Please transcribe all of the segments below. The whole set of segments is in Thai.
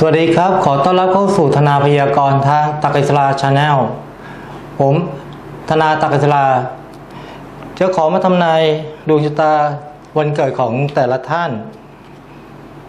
สวัสดีครับ ขอต้อนรับเข้าสู่ธนาพยากรณ์ทางตักอิสลาชาแนล ผมธนาตักอิสลาจะขอมาทำนายดวงชะตาวันเกิดของแต่ละท่าน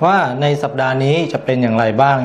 ว่าในสัปดาห์นี้จะเป็นอย่างไรบ้าง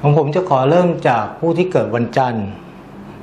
ของผมจะขอเริ่มจากผู้ที่เกิดวันจันทร์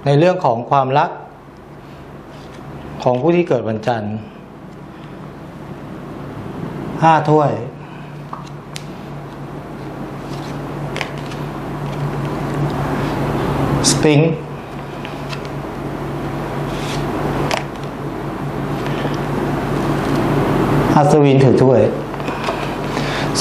ในเรื่องของความรัก ของผู้ที่เกิดวันจันทร์ห้าถ้วย สปริงอัศวินถือถ้วย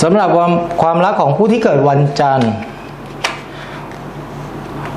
สำหรับความความรักของผู้ที่เกิดวันจันทร์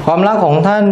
ความรักของท่าน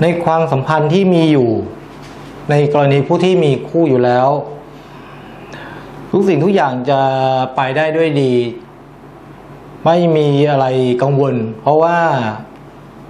ในความสัมพันธ์ที่มีอยู่ ในกรณีผู้ที่มีคู่อยู่แล้ว ทุกสิ่งทุกอย่างจะไปได้ด้วยดี ไม่มีอะไรกังวล เพราะว่า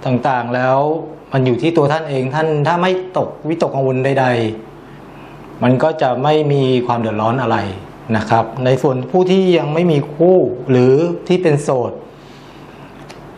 ต่างๆแล้วมันอยู่ที่ตัวท่านเองท่านถ้าไม่ตกวิตกกังวลใด ๆ มันก็จะไม่มีความเดือดร้อนอะไรนะครับ ในส่วนผู้ที่ยังไม่มีคู่หรือที่เป็นโสด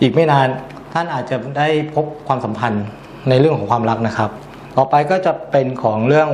อีกไม่นานท่านอาจจะได้พบความสัมพันธ์ในเรื่องของความรักนะครับ ต่อไปก็จะเป็นของเรื่อง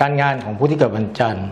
การงานของผู้ที่เกิดวันจันทร์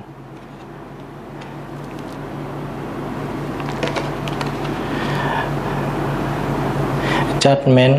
judgment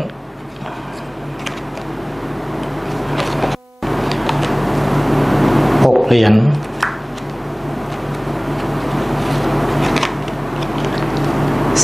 หกเหรียญ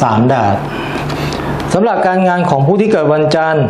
สามดาบสำหรับการงานของผู้ที่เกิดวันจันทร์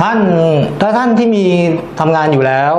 ท่านถ้าท่านที่มีทำงานอยู่แล้ว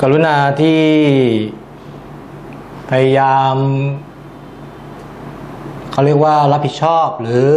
กรุณาที่พยายาม เขาเรียกว่ารับผิดชอบ หรือ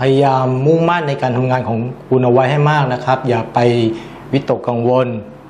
พยายามมุ่งมั่นในการทำงานของคุณเอาไว้ให้มากนะครับ อย่าไปวิตกกังวล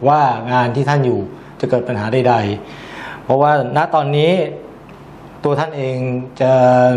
ว่างานที่ท่านอยู่จะเกิดปัญหาใดๆ เพราะว่าณตอนนี้ตัวท่านเองจะ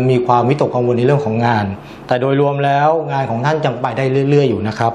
มีความวิตกกังวลในเรื่องของงาน แต่โดยรวมแล้วงานของท่านจังไปได้เรื่อย ๆ อยู่นะครับ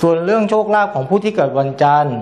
ส่วนเรื่องโชคลาภของผู้ที่เกิดวันจันทร์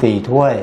สี่ถ้วย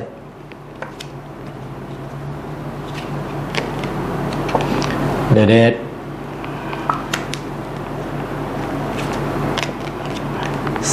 เดเดด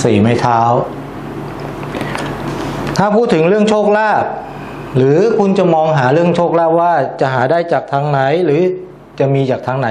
สี่ไม้เท้า ถ้าพูดถึงเรื่องโชคลาภหรือคุณจะมองหาเรื่องโชคลาภว่าจะหาได้จากทางไหนหรือจะมีจากทางไหน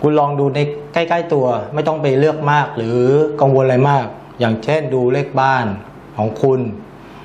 คุณลองดูในใกล้ๆตัว ไม่ต้องไปเลือกมาก หรือกังวลอะไรมาก อย่างเช่นดูเลขบ้านของคุณ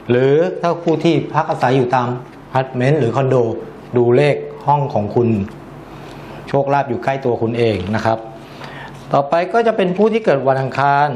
หรือถ้าผู้ที่พักอาศัยอยู่ตามอพาร์ตเมนต์หรือคอนโด ดูเลข ห้องของคุณ โชคลาภอยู่ใกล้ตัวคุณเองนะครับ ต่อไปก็จะเป็นผู้ที่เกิดวันอังคาร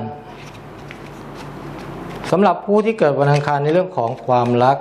สำหรับผู้ที่เกิดวันอังคารในเรื่องของความรัก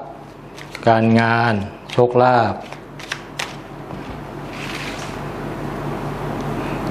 การงาน โชคลาภ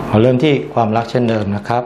เราเริ่มที่ความรักเช่นเดิมนะครับ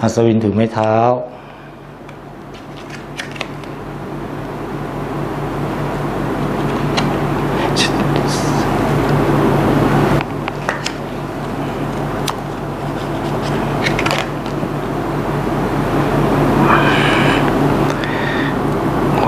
อัศวินถือไม้เท้า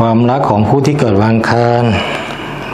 ความรักของผู้ที่เกิดวันคาร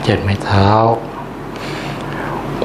เจ็ดไม้เท้า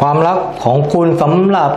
ความรักของคุณสำหรับ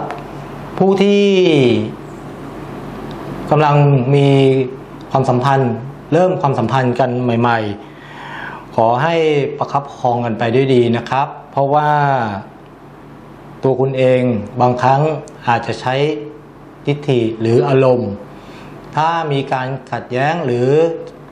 ผู้ที่กำลังมีความสัมพันธ์ เริ่มความสัมพันธ์กันใหม่ ๆ ขอให้ประคับประคองกันไปด้วยดีนะครับ เพราะว่าตัวคุณเองบางครั้งอาจจะใช้ทิฏฐิหรืออารมณ์ ถ้ามีการขัดแย้งหรือ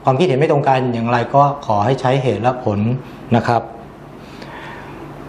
ความคิดเห็นไม่ตรงกันอย่างไรก็ขอให้ใช้เหตุและผลนะครับ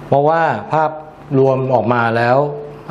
เพราะว่าภาพรวมออกมาแล้ว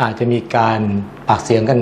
อาจจะมีการปากเสียงกัน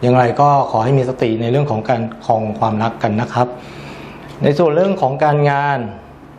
อย่างไรก็ขอให้มีสติในเรื่องของการคองความรักกันนะครับ ในส่วนเรื่องของการงาน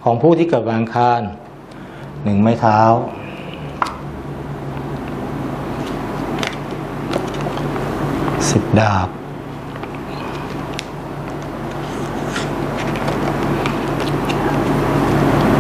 ของผู้ที่เกิดวันอังคารหนึ่งไม้เท้าสิบดาบ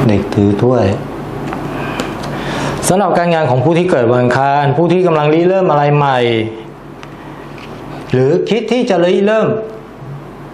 เด็กถือถ้วยสำหรับการงานของผู้ที่เกิดวันอังคารผู้ที่กำลังริเริ่มอะไรใหม่ หรือคิดที่จะริเริ่ม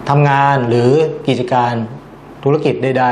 ทำงานหรือกิจการธุรกิจใด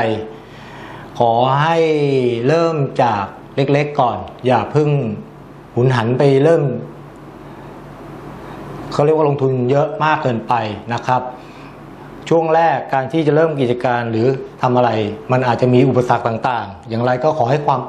ๆ ขอให้เริ่มจากเล็กๆก่อน อย่าพิ่งหุนหันไปเริ่มเขาเรียกว่าลงทุนเยอะมากเกินไปนะครับ ช่วงแรกการที่จะเริ่มกิจการหรือทำอะไร มันอาจจะมีอุปสรรคต่างๆ อย่างไรก็ขอให้ความ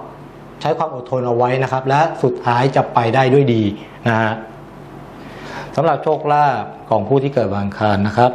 ใช้ความอดทนเอาไว้นะครับ และสุดท้ายจะไปได้ด้วยดีนะฮะสำหรับโชคลาภของผู้ที่เกิดวันอังคารนะครับ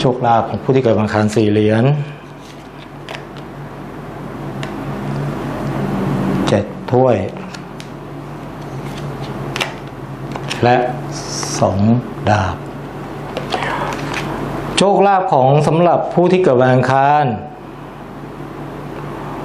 โชคลาภของผู้ที่เกิดวันอังคารสี่เหรียญเจ็ดถ้วย และสองดาบ โชคลาภของสำหรับผู้ที่เกิดวันอังคาร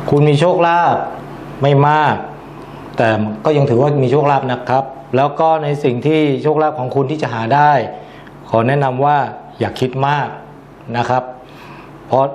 คุณมีโชคลาภไม่มาก แต่ก็ยังถือว่ามีโชคลาภนะครับ แล้วก็ในสิ่งที่โชคลาภของคุณที่จะหาได้ ขอแนะนำว่าอย่าคิดมากนะครับ เพราะ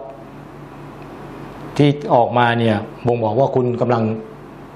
ที่ออกมาเนี่ยบ่งบอกว่าคุณกำลัง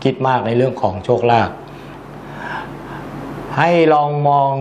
คิดมากในเรื่องของโชคลาภ ให้ลองมอง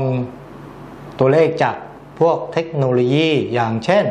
ตัวเลขจากพวกเทคโนโลยีอย่างเช่น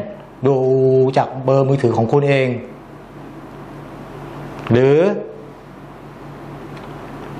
ดูจากเบอร์มือถือของคุณเอง หรือ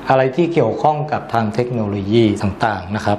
อะไรที่เกี่ยวข้องกับทางเทคโนโลยีต่างๆนะครับ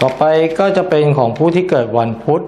ต่อไปก็จะเป็นของผู้ที่เกิดวันพุธ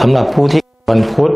สำหรับผู้ที่วันพุธ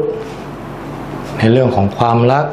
ในเรื่องของความรัก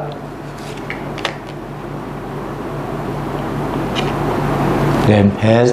เดนเพส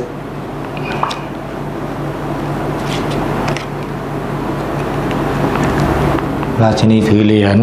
ราชินีถือเหรียญ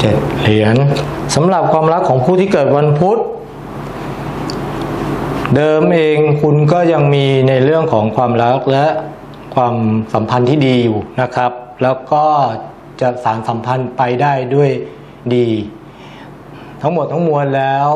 เจ็ดเหรียญสำหรับความรักของผู้ที่เกิดวันพุธ เดิมเองคุณก็ยังมีในเรื่องของความรักและความสัมพันธ์ที่ดีอยู่นะครับ แล้วก็จะสารสัมพันธ์ไปได้ด้วยดี ทั้งหมดทั้งมวลแล้ว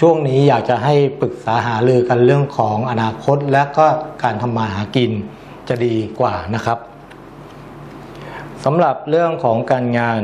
ช่วงนี้อยากจะให้ปรึกษาหารือกันเรื่องของอนาคตและก็การทำมาหากินจะดีกว่านะครับสำหรับเรื่องของการงาน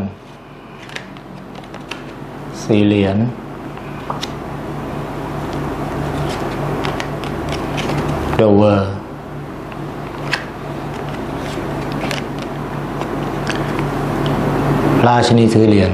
สี่เหรียญ the world ราชินีถือเหรียญ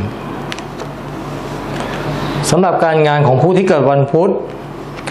สำหรับการงานของผู้ที่เกิดวันพุธ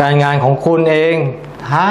การงานของคุณเอง ถ้า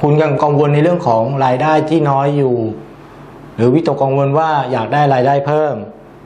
คุณยังกังวลในเรื่องของรายได้ที่น้อยอยู่ หรือวิตกกังวลว่าอยากได้รายได้เพิ่ม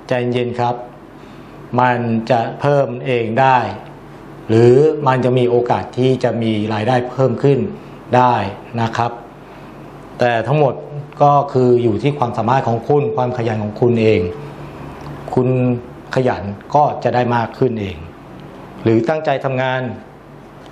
ใจเย็นครับ มันจะเพิ่มเองได้ หรือมันจะมีโอกาสที่จะมีรายได้เพิ่มขึ้น ได้นะครับ แต่ทั้งหมดก็คืออยู่ที่ความสามารถของคุณ ความขยันของคุณเอง คุณขยันก็จะได้มากขึ้นเอง หรือตั้งใจทำงาน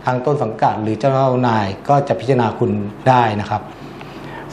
ทางต้นสังกัดหรือเจ้านายก็จะพิจารณาคุณได้นะครับ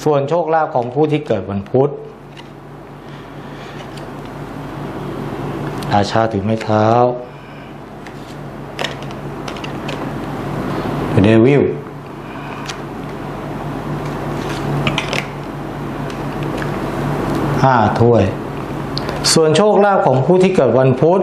ส่วนโชคลาภของผู้ที่เกิดวันพุธราชาถือไม้เท้าเดวิล ห้าถ้วย ส่วนโชคลาภของผู้ที่เกิดวันพุธ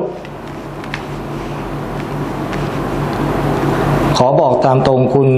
ขอบอกตามตรงคุณ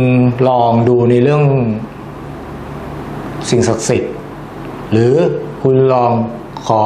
ลองดูในเรื่องสิ่งศักดิ์สิทธิ์ หรือคุณลองขอ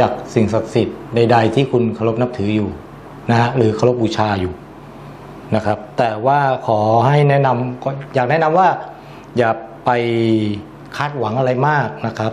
จากสิ่งศักดิ์สิทธิ์ใดๆที่คุณเคารพนับถืออยู่นะฮะหรือเคารพบูชาอยู่นะครับ แต่ว่าขอให้แนะนำอยากแนะนำว่า อย่าไปคาดหวังอะไรมากนะครับ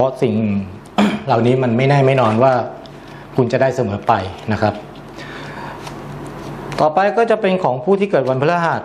ราะสิ่งเหล่านี้มันไม่แน่ไม่นอนว่าคุณจะได้เสมอไปนะครับ ต่อไปก็จะเป็นของผู้ที่เกิดวันพฤหัส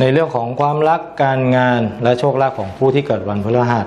ในเรื่องของความรักการงานและโชคลาภของผู้ที่เกิดวันพฤหัส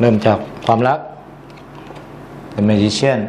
เริ่มจากความรัก The Magician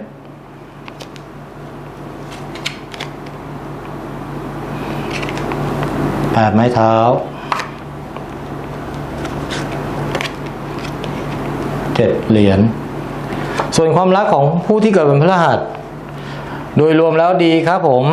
แปดไม้เท้า เจ็ดเหรียญ ส่วนความรักของผู้ที่เกิดวันพฤหัส โดยรวมแล้วดีครับผม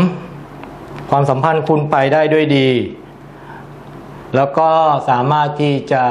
ความสัมพันธ์คุณไปได้ด้วยดี แล้วก็สามารถที่จะ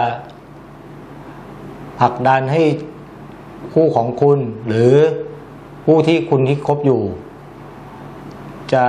ผลักดันให้คู่ของคุณหรือผู้ที่คุณที่คบอยู่ จะ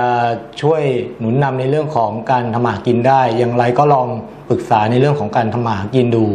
ช่วยหนุนนำในเรื่องของการทำมาหากินได้ อย่างไรก็ลองปรึกษาในเรื่องของการทำมาหากินดู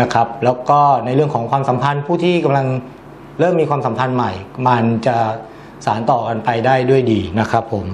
นะครับ แล้วก็ในเรื่องของความสัมพันธ์ผู้ที่กำลังเริ่มมีความสัมพันธ์ใหม่ มันจะสารต่อกันไปได้ด้วยดีนะครับผม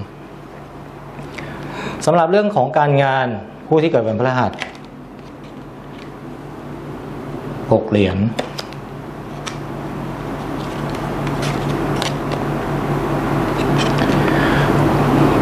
สำหรับเรื่องของการงานผู้ที่เกิดวันพฤหัสหกเหรียญ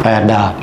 แปดดาบ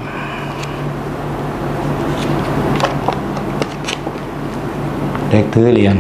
เด็ก ถือเหรียญ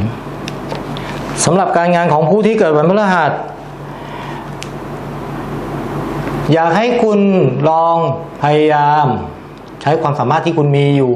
สำหรับการงานของผู้ที่เกิดวันพฤหัส อยากให้คุณลองพยายาม ใช้ความสามารถที่คุณมีอยู่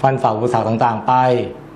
ฟันฝ่าอุปสรรคต่างๆ ไป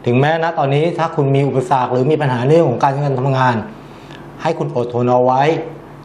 ถึงแม้นะตอนนี้ถ้าคุณมีอุปสรรคหรือมีปัญหาเรื่องของการเงินทำงาน ให้คุณอดทนเอาไว้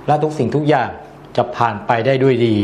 และทุกสิ่งทุกอย่างจะผ่านไปได้ด้วยดี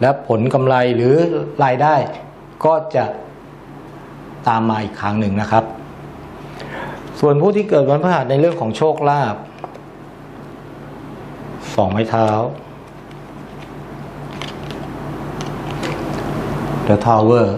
และผลกำไรหรือรายได้ก็จะตามมาอีกครั้งหนึ่งนะครับ ส่วนผู้ที่เกิดวันพฤหัสในเรื่องของโชคลาภสองไม้เท้า The Tower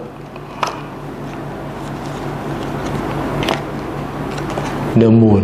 เดอะมูน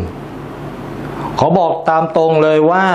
ขอบอกตามตรงเลยว่า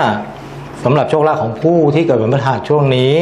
สำหรับโชคลาภของผู้ที่เกิดวันพฤหัสช่วงนี้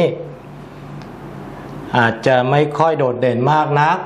อาจจะไม่ค่อยโดดเด่นมากนัก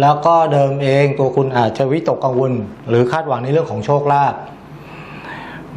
แล้วก็เดิมเองตัวคุณอาจจะวิตกกังวล หรือคาดหวังในเรื่องของโชคลาภ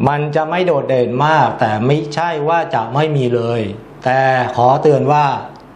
มันจะไม่โดดเด่นมาก แต่ไม่ใช่ว่าจะไม่มีเลย แต่ขอเตือนว่า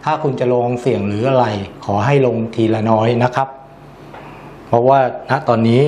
ถ้าคุณจะลงเสี่ยงหรืออะไร ขอให้ลงทีละน้อยนะครับ เพราะว่าณตอนนี้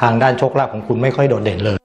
ทางด้านโชคลาภของคุณไม่ค่อยโดดเด่นเลย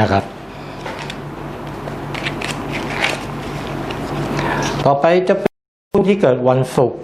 นะครับ ต่อไปจะเป็นผู้ที่เกิดวันศุกร์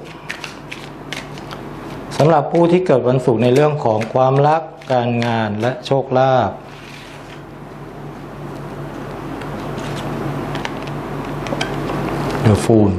สำหรับผู้ที่เกิดวันศุกร์ในเรื่องของความรัก การงานและโชคลาภเดอะฟูล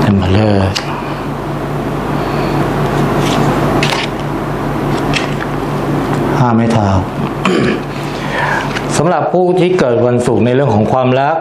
เต็มมาเลยห้าไม้เท้า สำหรับผู้ที่เกิดวันศุกร์ในเรื่องของความรัก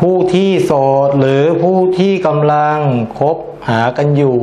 ผู้ที่โสดหรือผู้ที่กำลังคบหากันอยู่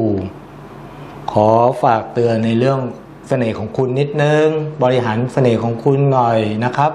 ขอฝากเตือนในเรื่องเสน่ห์ของคุณนิดนึง บริหารเสน่ห์ของคุณหน่อยนะครับ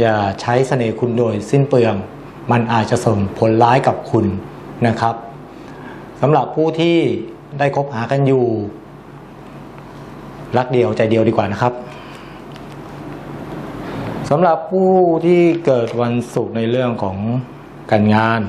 อย่าใช้เสน่ห์คุณโดยสิ้นเปลือง มันอาจจะส่งผลร้ายกับคุณนะครับสำหรับผู้ที่ได้คบหากันอยู่ รักเดียวใจเดียวดีกว่านะครับำหรับผู้ที่เกิดวันศุกร์ในเรื่องของการงาน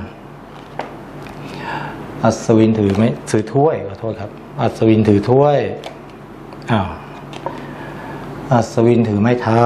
อัศวินถือไม่ถือถ้วยขอโทษครับ อัศวินถือถ้วยอ้าวอัศวินถือไม้เท้า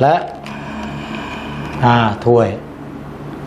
และอ่าถ้วย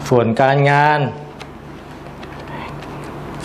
ส่วนการงาน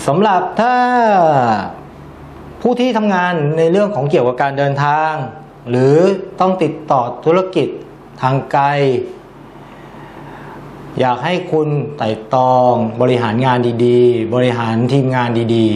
สำหรับถ้าผู้ที่ทำงานในเรื่องของเกี่ยวกับการเดินทาง หรือต้องติดต่อธุรกิจทางไกล อยากให้คุณไต่ตองบริหารงานดีๆ บริหารทีมงานดี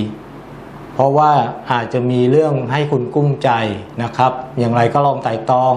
ๆ เพราะว่าอาจจะมีเรื่องให้คุณกุ้มใจนะครับ อย่างไรก็ลองไต่ตอง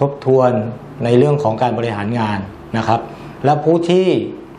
ทบทวนในเรื่องของการบริหารงานนะครับ และผู้ที่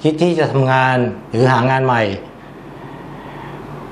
คิดที่จะทำงานหรือหางานใหม่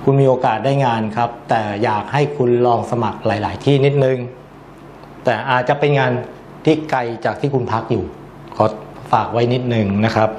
คุณมีโอกาสได้งานครับ แต่อยากให้คุณลองสมัครหลาย ๆ ที่นิดนึง แต่อาจจะเป็นงานที่ไกลจากที่คุณพักอยู่ ขอฝากไว้นิดหนึ่งนะครับ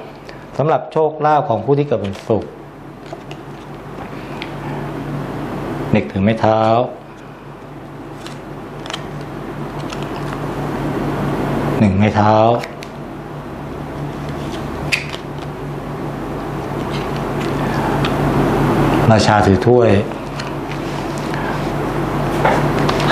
สำหรับโชคลาภของผู้ที่เกิดวันศุกร์เด็กถือไม้เท้า หนึ่งไม้เท้า ราชาถือถ้วย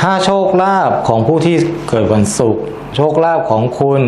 ถ้าโชคลาภของผู้ที่เกิดวันศุกร์โชคลาภของคุณ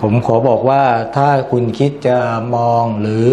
ผมขอบอกว่าถ้าคุณคิดจะมองหรือ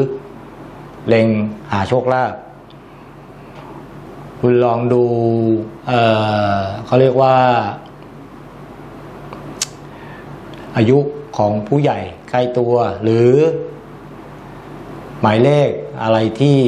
เล็งหาโชคลาภคุณลองดูเออเขาเรียกว่า อายุของผู้ใหญ่ใกล้ตัว หรือ หมายเลขอะไรที่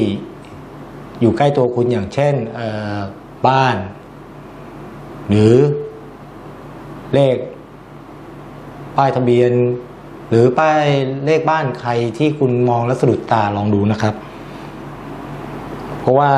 อยู่ใกล้ตัวคุณอย่างเช่นบ้าน หรือเลข ป้ายทะเบียน หรือป้ายเลขบ้านใครที่คุณมองแล้วสะดุดตาลองดูนะครับ เพราะว่า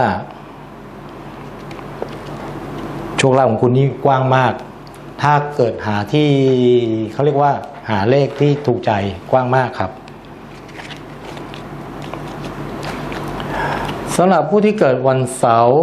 โชคลาภของคุณนี่กว้างมาก ถ้าเกิดหาที่เขาเรียกว่า หาเลขที่ถูกใจกว้างมากครับสำหรับผู้ที่เกิดวันเสาร์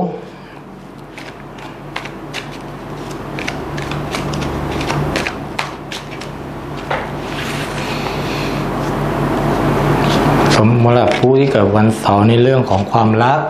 รับผู้ที่เกิดวันเสาร์ในเรื่องของความรัก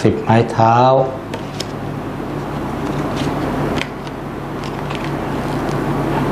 สิบไม้เท้า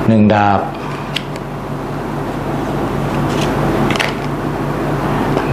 หนึ่งดาบ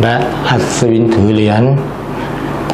และอัศวินถือเหรียญ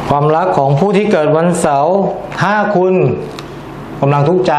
ความรักของผู้ที่เกิดวันเสาร์ถ้าคุณกำลังทุกข์ใจ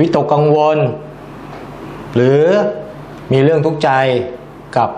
วิตกกังวล หรือมีเรื่องทุกข์ใจกับ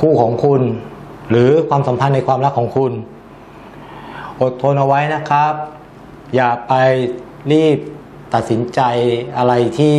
คู่ของคุณ หรือความสัมพันธ์ในความรักของคุณ อดทนเอาไว้นะครับ อย่าไปรีบตัดสินใจอะไรที่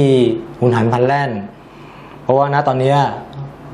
หุนหันพันแล่น เพราะว่าณตอนนี้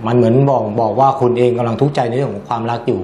มันเหมือนบอกบอกว่าคุณเองกำลังทุกข์ใจในเรื่องของความรักอยู่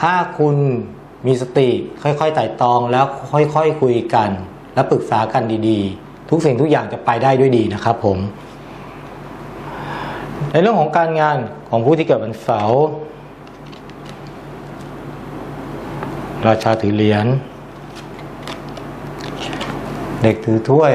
ถ้าคุณมีสติค่อยๆไต่ตองแล้วค่อยๆคุยกัน และปรึกษากันดีๆ ทุกสิ่งทุกอย่างจะไปได้ด้วยดีนะครับผม ในเรื่องของการงานของผู้ที่เกิดวันเสาร์ราชาถือเหรียญเด็กถือถ้วย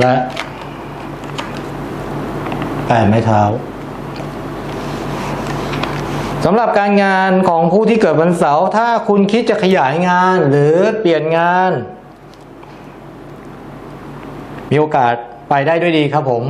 และแปดไม้เท้าสำหรับการงานของผู้ที่เกิดวันเสาร์ถ้าคุณคิดจะขยายงานหรือเปลี่ยนงาน มีโอกาสไปได้ด้วยดีครับผม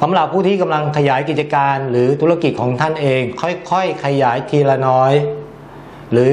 สำหรับผู้ที่กำลังขยายกิจการหรือธุรกิจของท่านเอง ค่อยๆ ขยายทีละน้อย หรือ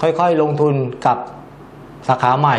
ค่อยๆ ลงทุนกับสาขาใหม่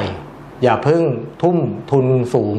อย่าเพิ่งทุ่มทุนสูง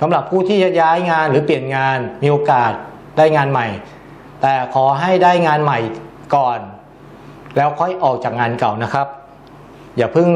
สำหรับผู้ที่จะย้ายงานหรือเปลี่ยนงานมีโอกาสได้งานใหม่ แต่ขอให้ได้งานใหม่ก่อน แล้วค่อยออกจากงานเก่านะครับ อย่าเพิ่ง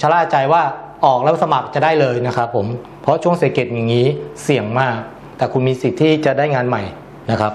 ชะล่าใจว่า ออกแล้วสมัครจะได้เลยนะครับผมเพราะช่วงเศรษฐกิจอย่างนี้เสี่ยงมาก แต่คุณมีสิทธิ์ที่จะได้งานใหม่นะครับ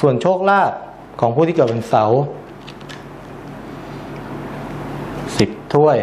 ส่วนโชคลาภของผู้ที่เกิดวันเสาร์สิบถ้วย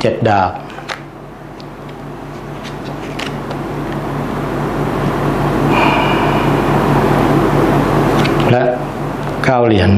เจ็ดดาบและเก้าเหรียญ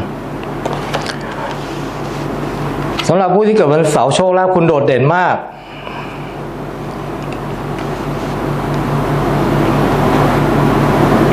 สำหรับผู้ที่เกิดวันเสาร์โชคลาภคุณโดดเด่นมาก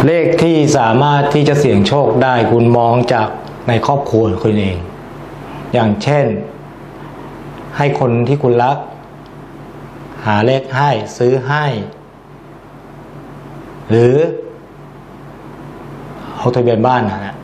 เลขที่สามารถที่จะเสี่ยงโชคได้คุณมองจากในครอบครัวคุณเอง อย่างเช่น ให้คนที่คุณรัก หาเลขให้ซื้อให้ หรือเอาทะเบียนบ้านนะ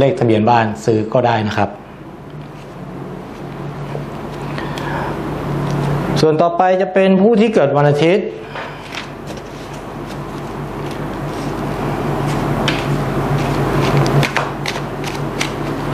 เลขทะเบียนบ้านซื้อก็ได้นะครับ ส่วนต่อไปจะเป็นผู้ที่เกิดวันอาทิตย์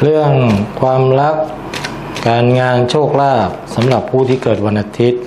เรื่องความรักการงานโชคลาภสำหรับผู้ที่เกิดวันอาทิตย์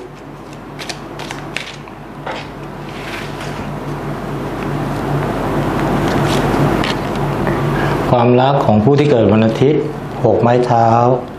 ความรักของผู้ที่เกิดวันอาทิตย์หกไม้เท้า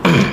อืม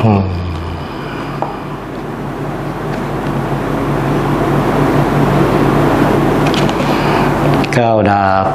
เก้าดาบ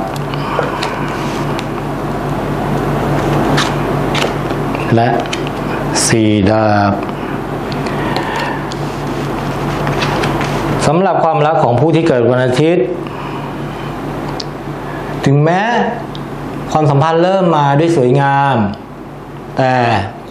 และสี่ดาบสำหรับความรักของผู้ที่เกิดวันอาทิตย์ ถึงแม้ความสัมพันธ์เริ่มมาด้วยสวยงาม แต่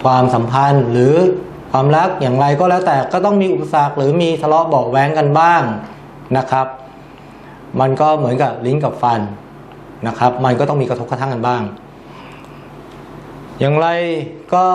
ความสัมพันธ์หรือความรักอย่างไรก็แล้วแต่ก็ต้องมีอุปสรรคหรือมีทะเลาะเบาะแว้งกันบ้างนะครับ มันก็เหมือนกับลิ้นกับฟันนะครับ มันก็ต้องมีกระทบกระทั่งกันบ้าง อย่างไรก็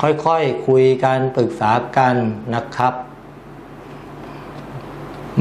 ค่อยๆคคุยกันปรึกษากันนะครับ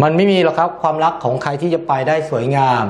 มันไม่มีหรอกครับความรักของใครที่จะไปได้สวยงาม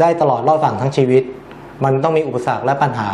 ได้ตลอดรอดฝั่งทั้งชีวิต มันต้องมีอุปสรรคและปัญหา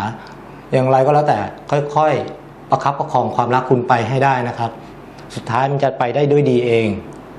อย่างไรก็แล้วแต่ค่อยๆ ประคับประคองความรักคุณไปให้ได้นะครับ สุดท้ายมันจะไปได้ด้วยดีเอง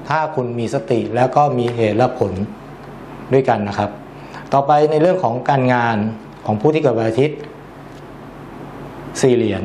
ถ้าคุณมีสติแล้วก็มีเหตุและผลด้วยกันนะครับ ต่อไปในเรื่องของการงานของผู้ที่เกิดวันอาทิตย์สี่เหรียญ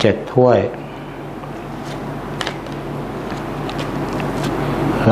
เจ็ดถ้วย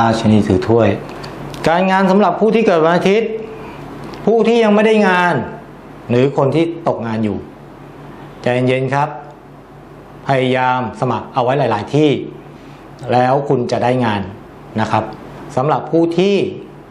ราชนีถือถ้วย การงานสำหรับผู้ที่เกิดวันอาทิตย์ ผู้ที่ยังไม่ได้งาน หรือคนที่ตกงานอยู่ ใจเย็นๆครับ พยายามสมัครเอาไว้หลาย ๆ ที่ แล้วคุณจะได้งานนะครับสำหรับผู้ที่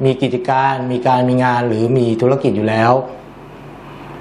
มีกิจการมีการมีงานหรือมีธุรกิจอยู่แล้ว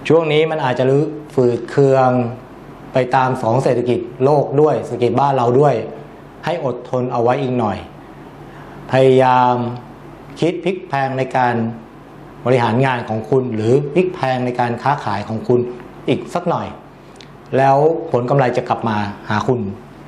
ช่วงนี้มันอาจจะรื้อฝืดเคืองไปตามสองเศรษฐกิจโลกด้วยเศรษฐกิจบ้านเราด้วย ให้อดทนเอาไว้อีกหน่อย พยายาม คิดพลิกแพงในการบริหารงานของคุณ หรือพลิกแพงในการค้าขายของคุณอีกสักหน่อย แล้วผลกำไรจะกลับมาหาคุณ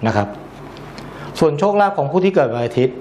นะครับ ส่วนโชคลาภของผู้ที่เกิดวันอาทิตย์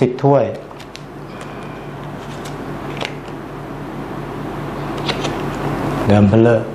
สิบถ้วยเดิมเพลเลอร์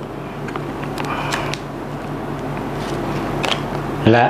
และ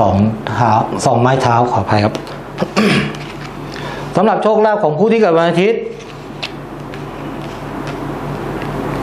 สองเท้าสองไม้เท้าขออภัยครับสำหรับโชคลาภของผู้ที่เกิดวันอาทิตย์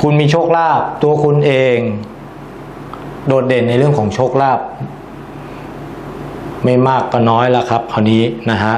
คุณมีโชคลาภตัวคุณเอง โดดเด่นในเรื่องของโชคลาภไม่มากก็น้อยแล้วครับคราวนี้นะฮะ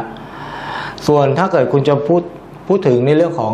ส่วนถ้าเกิดคุณจะพูดพูดถึงในเรื่องของ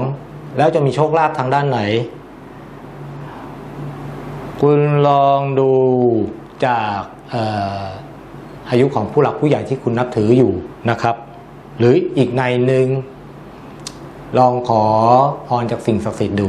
แล้วจะมีโชคลาภทางด้านไหน คุณลองดูจากเอ่อ อายุของผู้หลักผู้ใหญ่ที่คุณนับถืออยู่นะครับ หรืออีกในหนึ่งลองขอพรจากสิ่งศักดิ์สิทธิ์ดู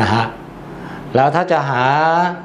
นะฮะแล้วถ้าจะหา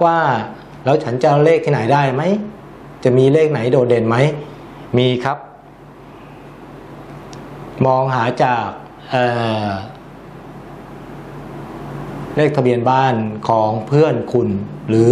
ว่าแล้วฉันจะเลขที่ไหนได้ไหมจะมีเลขไหนโดดเด่นไหมมีครับ มองหาจากเเลขทะเบียนบ้านของเพื่อนคุณ หรือ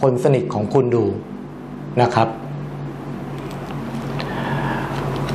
คนสนิทของคุณดูนะครับ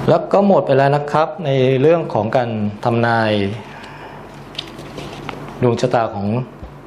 แล้วก็หมดไปแล้วนะครับในเรื่องของการทำนายดวงชะตาของ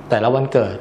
แต่ละวันเกิด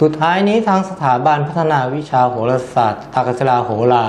สุดท้ายนี้ทางสถาบันพัฒนาวิชาโหราศาสตร์ตากศิลาโหรา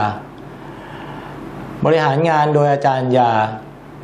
บริหารงานโดยอาจารย์ยา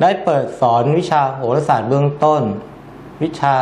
ได้เปิดสอนวิชาโหราศาสตร์เบื้องต้น วิชา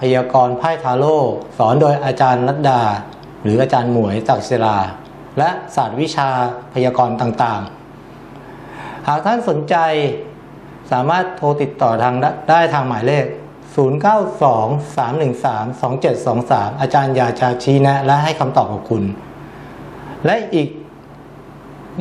พยากรณ์ไพ่ทาโร่สอนโดยอาจารย์นัดดา หรืออาจารย์หมวยตักศิลา และศาสตร์วิชาพยากรณ์ต่างๆ หากท่านสนใจสามารถโทรติดต่อทางได้ทางหมายเลข 0923132723 อาจารย์ยาจะชี้แนะ และให้คำตอบกับคุณ และอีก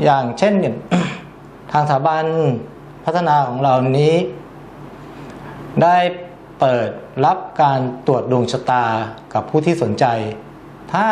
อย่างเช่นทางสถาบันพัฒนาของเรานี้ ได้เปิดรับการตรวจดวงชะตากับผู้ที่สนใจ ถ้า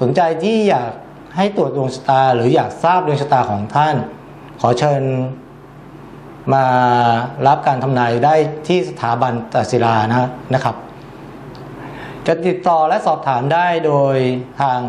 สนใจที่อยากให้ตรวจดวงชะตา หรืออยากทราบดวงชะตาของท่าน ขอเชิญมารับการทำนายได้ที่สถาบันตัศิลานะนะครับ จะติดต่อและสอบถามได้โดยทาง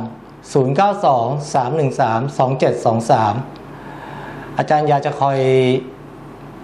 0923132723 อาจารย์ยาจะคอย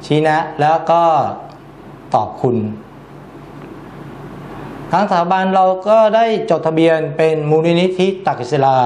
ชี้แนะแล้วก็ตอบคุณ ทางสถาบันเราก็ได้จดทะเบียนเป็นมูลนิธิตักศิลา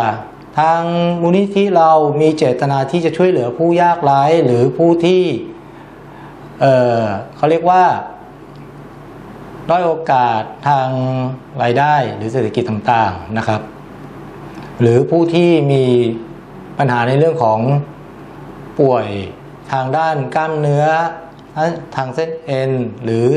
ทางมูลนิธิเรามีเจตนาที่จะช่วยเหลือผู้ยากไร้หรือผู้ที่เอ่อเขาเรียกว่าด้อยโอกาสทางรายได้หรือเศรษฐกิจต่างๆนะครับ หรือผู้ที่มีปัญหาในเรื่องของป่วยทางด้านกล้ามเนื้อทางเส้นเอ็นหรือ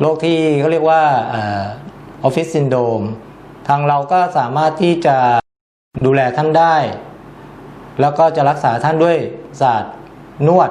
โรคที่เขาเรียกว่าออฟฟิศซินโดมทางเราก็สามารถที่จะ ดูแลท่านได้ แล้วก็จะรักษาท่านด้วยศาสตร์นวด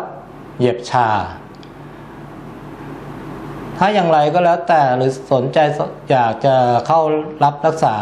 เหย็บชา ถ้าอย่างไรก็แล้วแต่หรือสนใจอยากจะเข้ารับรักษา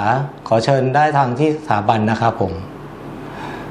ขอเชิญได้ทางที่สถาบันนะครับผม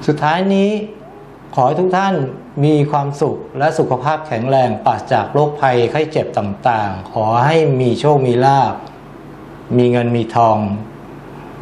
สุดท้ายนี้ขอให้ทุกท่านมีความสุขและสุขภาพแข็งแรงปราศจากโรคภัยไข้เจ็บต่างๆ ขอให้มีโชคมีลาบ มีเงินมีทอง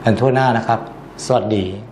กันทั่วหน้านะครับ สวัสดี